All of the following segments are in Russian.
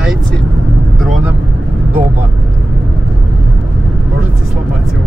летайте дроном дома. Можете сломать его,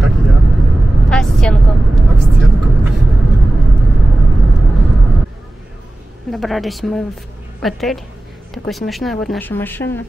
как я, А стенку? об стенку. Добрались мы в отель. Такой смешной. Вот наша машина.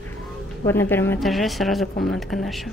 Вот на первом этаже сразу комнатка наша.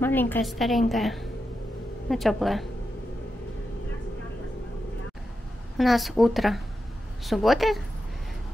Маленькая, старенькая, но теплая. У нас утро субботы.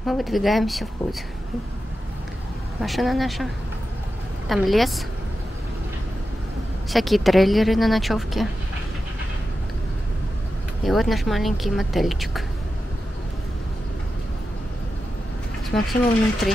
Мы выдвигаемся в путь. Машина наша. Там лес. Всякие трейлеры на ночевке. И вот наш маленький мотельчик. С Максимом внутри.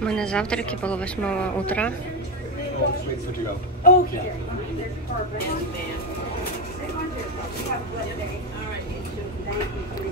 Мы на завтраке пол восьмого утра.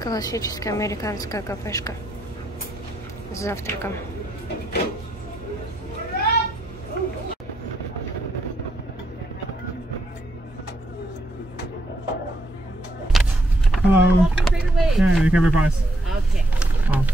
Классическая американская кафешка с завтраком. Hello. Crater Lake. Yeah, you can be pass. Okay. Oh,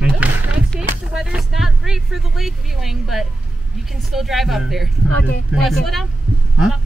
thank you. Drive safe. The weather's not great for the lake viewing, but you can still drive yeah. up there. Okay. okay. slow down? Huh?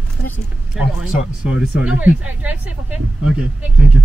Oh, oh sorry, sorry. No worries. All right, drive safe, okay? Okay. Thank you. Thank you.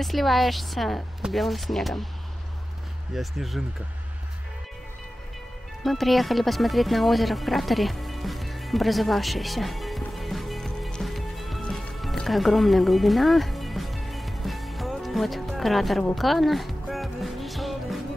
Ты сливаешься с белым снегом. Я снежинка. Мы приехали посмотреть на озеро в кратере, образовавшееся. Такая огромная глубина. Вот кратер вулкана.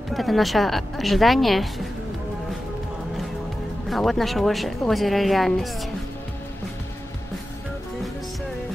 Вот это наше ожидание. А вот наше озеро реальность.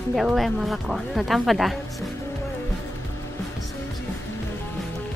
Белое молоко. Но там вода.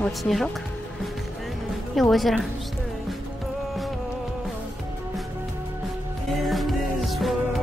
Вот снежок и озеро. in this world.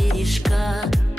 бережка.